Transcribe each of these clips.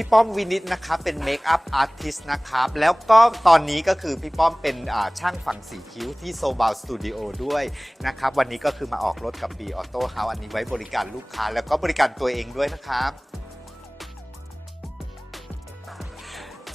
พี่ป้อมวินิตนะครับเป็นเมคอัพอาร์ติสนะครับ แล้วก็ตอนนี้ก็คือพี่ป้อมเป็นช่างฝังสีคิ้วที่โซบ a ลสตูดิโอด้วยนะครับ วันนี้ก็คือมาออกรถกับ B Auto House อันนี้ไว้บริการลูกค้า แล้วก็บริการตัวเองด้วยนะครับ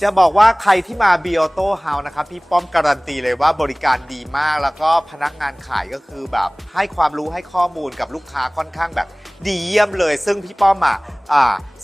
จะบอกว่าใครที่มา b ี a u t o House นะครับ พี่ป้อมการันตีเลยว่าบริการดีมาก แล้วก็พนักงานขายก็คือแบบให้ความรู้ให้ข้อมูลกับลูกค้าค่อนข้างแบบดีเยี่ยมเลย ซึ่งพี่ป้อมอะอ่า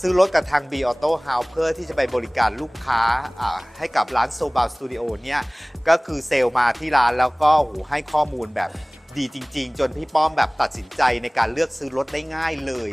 ซื้อรถกับทาง B a u t o House เพื่อที่จะไปบริการลูกค้าให้กับร้านโซบ a ลสตูดิโอเนี่ยก็คือเซลล์มาที่ร้านแล้วก็โหให้ข้อมูลแบบดีจริง ๆ จนพี่ป้อมแบบตัดสินใจในการเลือกซื้อรถได้ง่ายเลย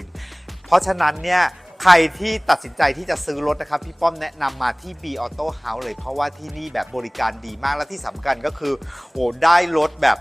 เพราะฉะนั้นเนี่ยใครที่ตัดสินใจที่จะซื้อรถนะครับ พี่ป้อมแนะนำมาที่ B Auto House เลย เพราะว่าที่นี่แบบบริการดีมากและที่สำคัญก็คือโอ้ได้รถแบบ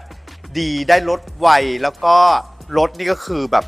ดีได้รถไวแล้วก็รถนี่ก็คือแบบ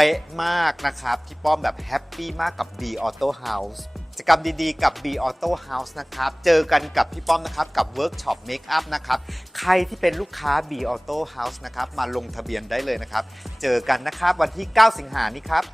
ป๊ะมากนะครับพี่ป้อมแบบแฮปปี้มากกับ B Auto House กิจกรรมดีๆ กับ B Auto House นะครับ เจอกันกับพี่ป้อมนะครับ กับเวิร์กช็อปเมคอัพนะครับ ใครที่เป็นลูกค้า B Auto House นะครับ มาลงทะเบียนได้เลยนะครับ เจอกันนะครับวันที่ 9 สิงหานี้ครับ